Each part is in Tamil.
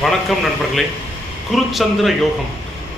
வணக்கம் நண்பர்களே. குருச்சந்திர யோகம்.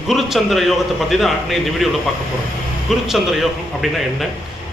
குருச்சந்திர யோகத்தை பற்றி தான் இன்னைக்கு இந்த வீடியோவில் பார்க்க போகிறோம் குருச்சந்திர யோகம் அப்படின்னா என்ன?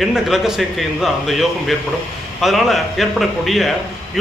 என்ன கிரக சேர்க்கை தான் அந்த யோகம் ஏற்படும்? அதனால் ஏற்படக்கூடிய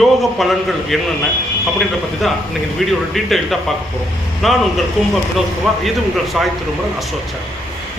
யோக பலன்கள் என்னென்ன அப்படின்ற பற்றி தான் இன்றைக்கி இந்த வீடியோவில் டீட்டெயில்டாக பார்க்க போகிறோம் நான் உங்கள் கும்ப வினோத்குமார் இது உங்கள் சாய் திருமணம் அஸ்வத் சேனல்.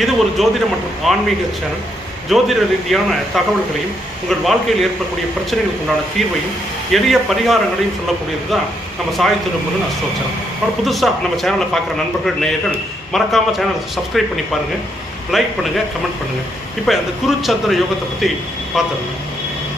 இது ஒரு ஜோதிட மற்றும் ஆன்மீக சேனல். ஜோதிட ரீதியான தகவல்களையும் உங்கள் வாழ்க்கையில் ஏற்படக்கூடிய பிரச்சனைகளுக்கு உண்டான தீர்வையும் எளிய பரிகாரங்களையும் சொல்லக்கூடியது தான் நம்ம சாய் திருமுருகன் அஸ்வச்சனம் அப்புறம் புதுசாக நம்ம சேனலை பார்க்குற நண்பர்கள் நேயர்கள் மறக்காமல் சேனலை சப்ஸ்கிரைப் பண்ணி பாருங்கள் லைக் பண்ணுங்கள் கமெண்ட் பண்ணுங்கள் இப்போ அந்த குருச்சந்திர யோகத்தை பற்றி பார்த்துருங்க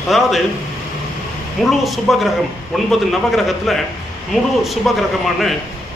அதாவது முழு சுபகிரகம் ஒன்பது நவகிரகத்தில் முழு சுபகிரகமான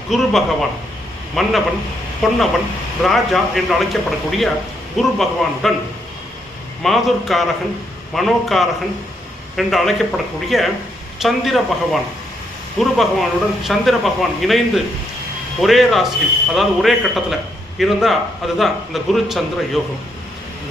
குரு பகவான் மன்னவன் பொன்னவன் ராஜா என்று அழைக்கப்படக்கூடிய குரு பகவானுடன் மாதுர்காரகன் மனோகாரகன் என்று அழைக்கப்படக்கூடிய சந்திர பகவான். குரு பகவானுடன் சந்திர பகவான் இணைந்து ஒரே ராசியில் அதாவது ஒரே கட்டத்தில் இருந்தால் அதுதான் இந்த குரு சந்திர யோகம்.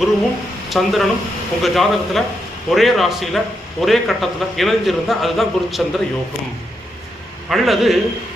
குருவும் சந்திரனும் உங்கள் ஜாதகத்தில் ஒரே ராசியில் ஒரே கட்டத்தில் இணைஞ்சிருந்தால் அதுதான் குரு சந்திர யோகம். அல்லது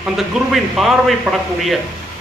அந்த குருவின் பார்வை படக்கூடிய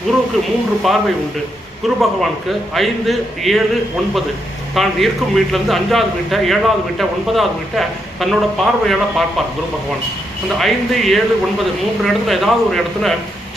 குருவுக்கு மூன்று பார்வை உண்டு. குரு பகவானுக்கு ஐந்து ஏழு ஒன்பது. தான் இருக்கும் வீட்டிலேருந்து அஞ்சாவது வீட்டை ஏழாவது வீட்டை ஒன்பதாவது வீட்டை தன்னோட பார்வையால் பார்ப்பார் குரு பகவான். அந்த ஐந்து ஏழு ஒன்பது மூன்று இடத்துல ஏதாவது ஒரு இடத்துல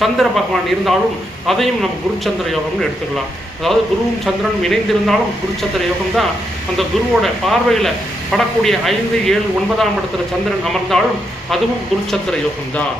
சந்திர பகவான் இருந்தாலும் அதையும் நம்ம குருச்சந்திர யோகம்னு எடுத்துக்கலாம். அதாவது குருவும் சந்திரனும் இணைந்திருந்தாலும் குருச்சந்திர யோகம் தான் அந்த குருவோட பார்வையில் படக்கூடிய ஐந்து ஏழு ஒன்பதாம் இடத்துல சந்திரன் அமர்ந்தாலும் அதுவும் குருச்சந்திர யோகம்தான்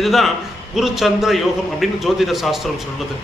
இதுதான் குரு சந்திர யோகம் அப்படின்னு ஜோதிட சாஸ்திரம் சொல்லுது.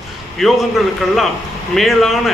யோகங்களுக்கெல்லாம் மேலான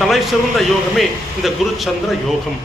தலை சிறந்த யோகமே இந்த குரு சந்திர யோகம்.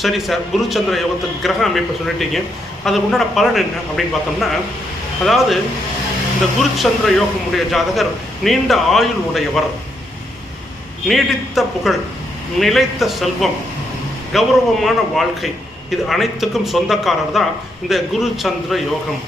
சரி சார் குரு சந்திர யோகத்துக்கு கிரக அமைப்பு சொல்லிட்டீங்க. அது உண்டான பலன் என்ன அப்படின்னு பார்த்தோம்னா அதாவது இந்த குரு சந்திர யோகம் உடைய ஜாதகர் நீண்ட ஆயுள் உடையவர். நீடித்த புகழ் நிலைத்த செல்வம் கௌரவமான வாழ்க்கை இது அனைத்துக்கும் சொந்தக்காரர் தான் இந்த குரு சந்திர யோகம்.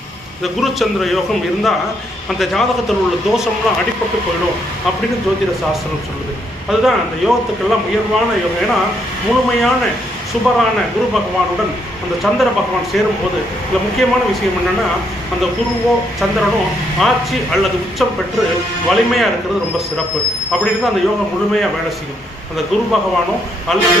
இந்த குரு சந்திர யோகம் இருந்தால் அந்த ஜாதகத்தில் உள்ள தோஷம்லாம் அடிபட்டு போயிடும் அப்படின்னு ஜோதிட சாஸ்திரம் சொல்லுது. அதுதான் அந்த யோகத்துக்கெல்லாம் உயர்வான யோகம். ஏன்னா முழுமையான சுபரான குரு பகவானுடன் அந்த சந்திர பகவான் சேரும்போது இதில் முக்கியமான விஷயம் என்னென்னா அந்த குருவோ சந்திரனோ ஆட்சி அல்லது உச்சம் பெற்று வலிமையாக இருக்கிறது ரொம்ப சிறப்பு. அப்படி இருந்தால் அந்த யோகம் முழுமையாக வேலை செய்யும். அந்த குரு பகவானோ அல்லது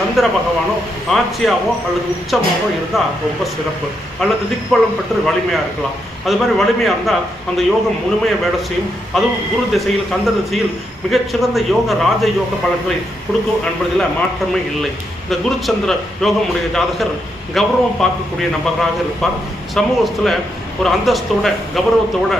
சந்திர பகவானோ ஆட்சியாகவோ அல்லது உச்சமாகவோ இருந்தால் ரொம்ப சிறப்பு. அல்லது திக்பலம் பெற்று வலிமையாக இருக்கலாம். அது மாதிரி வலிமையாக இருந்தால் அந்த யோகம் முழுமையாக வேலை செய்யும். அதுவும் குரு திசையில் சந்திர திசையில் மிகச்சிறந்த யோக ராஜ யோக பலன்களை கொடுக்கும் என்பதில் மாற்றமே இல்லை. இந்த குரு சந்திர யோகமுடைய ஜாதகர் கௌரவம் பார்க்கக்கூடிய நபராக இருப்பார். சமூகத்தில் ஒரு அந்தஸ்தோட கௌரவத்தோட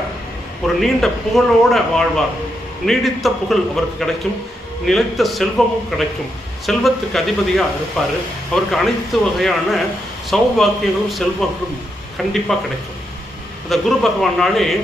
ஒரு நீண்ட புகழோட வாழ்வார். நீடித்த புகழ் அவருக்கு கிடைக்கும். நிலைத்த செல்வமும் கிடைக்கும். செல்வத்துக்கு அதிபதியாக இருப்பார். அவருக்கு அனைத்து வகையான சௌபாக்கியங்களும் செல்வங்களும் கண்டிப்பாக கிடைக்கும். அந்த குரு பகவானாலே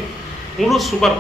முழு சுபர்.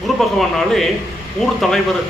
குரு பகவானாலே ஊர் தலைவர்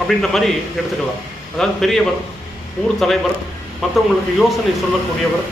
அப்படின்ற மாதிரி எடுத்துக்கலாம். அதாவது பெரியவர் ஊர் தலைவர் மற்றவங்களுக்கு யோசனை சொல்லக்கூடியவர்.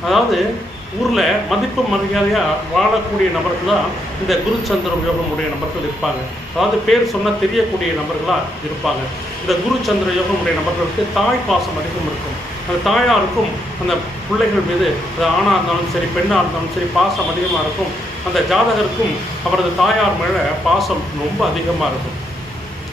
அதாவது ஊரில் மதிப்பு மரியாதையாக வாழக்கூடிய நபர்கள் தான் இந்த குருச்சந்திரம் யோகம் உடைய நபர்கள் இருப்பாங்க. அதாவது பேர் சொன்னால் தெரியக்கூடிய நபர்களாக இருப்பாங்க. இந்த குருச்சந்திர யோகம் உடைய நபர்களுக்கு தாய் பாசம் அதிகம் இருக்கும். அந்த தாயாருக்கும் அந்த பிள்ளைகள் மீது அது ஆணாக இருந்தாலும் சரி பெண்ணாக இருந்தாலும் சரி பாசம் அதிகமாக இருக்கும். அந்த ஜாதகருக்கும் அவரது தாயார் மேலே பாசம் ரொம்ப அதிகமாக இருக்கும்.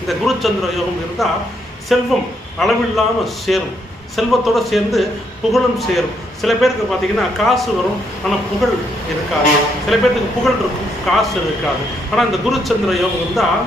இந்த குருச்சந்திர யோகம் இருந்தால் செல்வம் அளவில்லாமல் சேரும். செல்வத்தோடு சேர்ந்து புகழும் சேரும். சில பேருக்கு பார்த்தீங்கன்னா காசு வரும் ஆனால் புகழ் இருக்காது. சில பேருக்கு புகழ் இருக்கும் காசு இருக்காது. ஆனால் இந்த குருச்சந்திர யோகம் தான்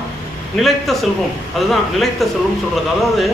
நிலைத்த செல்வம் அதுதான் நிலைத்த செல்வம் சொல்கிறது அதாவது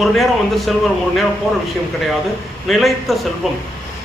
ஒரு நேரம் வந்து செல்வம் ஒரு நேரம் போகிற விஷயம் கிடையாது. நிலைத்த செல்வம்.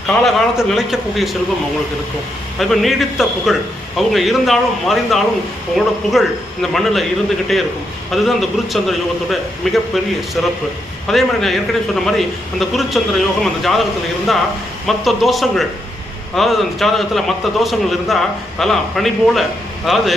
காலகாலத்தில் நிலைக்கக்கூடிய செல்வம் அவங்களுக்கு இருக்கும். அதுபோல் நீடித்த புகழ் அவங்க இருந்தாலும் மறைந்தாலும் அவங்களோட புகழ் இந்த மண்ணில் இருந்துக்கிட்டே இருக்கும். அதுதான் அந்த குருச்சந்திர யோகத்தோட மிகப்பெரிய சிறப்பு. அதே மாதிரி நான் ஏற்கனவே சொன்ன மாதிரி அந்த குருச்சந்திர யோகம் அந்த ஜாதகத்தில் இருந்தால் மற்ற தோஷங்கள் அதாவது அந்த ஜாதகத்தில் மற்ற தோஷங்கள் இருந்தால் அதெல்லாம் பனி போல் அதாவது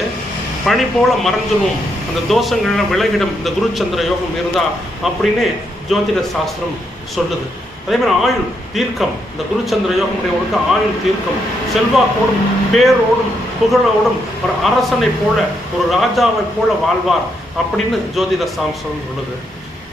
பனி போல் மறைஞ்சிடும் அந்த தோஷங்கள்லாம் விலகிடும். இந்த குருச்சந்திர யோகம் இருந்தால் அப்படின்னு ஜோதிட சாஸ்திரம் சொல்லுது. அதே மாதிரி ஆயுள் தீர்க்கம். இந்த குருச்சந்திர யோகம் உடையவருக்கு ஆயுள் தீர்க்கம். செல்வாக்கோடும் பேரோடும் புகழோடும் ஒரு அரசனை போல ஒரு ராஜாவை போல வாழ்வார் அப்படின்னு ஜோதிட சாஸ்திரம் சொல்லுது.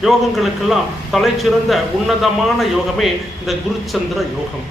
யோகங்களுக்கெல்லாம் தலை சிறந்த உன்னதமான யோகமே இந்த குருச்சந்திர யோகம்.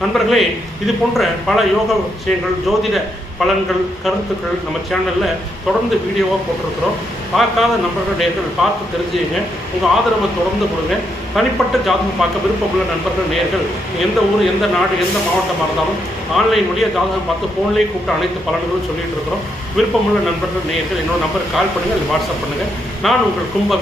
நண்பர்களே இது போன்ற பல யோக விஷயங்கள் ஜோதிட பலன்கள் கருத்துக்கள் நம்ம சேனலில் தொடர்ந்து வீடியோவாக போட்டிருக்கிறோம். பார்க்காத நண்பர்கள் நேர்கள் பார்த்து தெரிஞ்சுங்க. உங்கள் ஆதரவை தொடர்ந்து கொடுங்க. தனிப்பட்ட ஜாதகம் பார்க்க விருப்பமுள்ள நண்பர்கள் நேர்கள் எந்த ஊர் எந்த நாடு எந்த மாவட்டமாக இருந்தாலும் ஆன்லைன் வழியாக ஜாதகம் பார்த்து ஃபோன்லேயே கூப்பிட்டு அனைத்து பலன்களும் சொல்லிட்டு இருக்கிறோம். விருப்பமுள்ள நண்பர்கள் நேர்கள் என்னோட நம்பருக்கு கால் பண்ணுங்கள் இல்லை வாட்ஸ்அப் பண்ணுங்கள் நான் உங்கள் கும்ப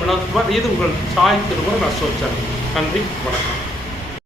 வினோத்குமார் இது உங்கள் சாய் திருமணம் அசோச்சர் நன்றி வணக்கம்.